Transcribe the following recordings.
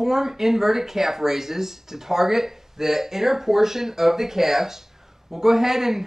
form inverted calf raises to target the inner portion of the calves. We'll go ahead and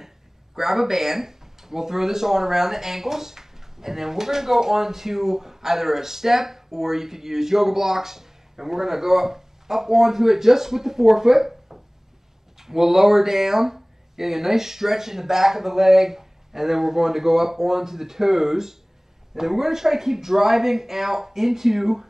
grab a band. We'll throw this on around the ankles. And then we're going to go on to either a step or you could use yoga blocks. And we're going to go up, up onto it just with the forefoot. We'll lower down, getting a nice stretch in the back of the leg. And then we're going to go up onto the toes. And then we're going to try to keep driving out into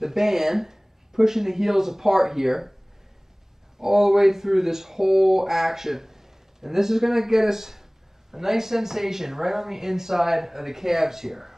the band, pushing the heels apart here, all the way through this whole action. And this is going to get us a nice sensation right on the inside of the calves here.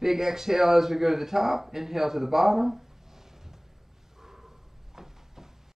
Big exhale as we go to the top, inhale to the bottom.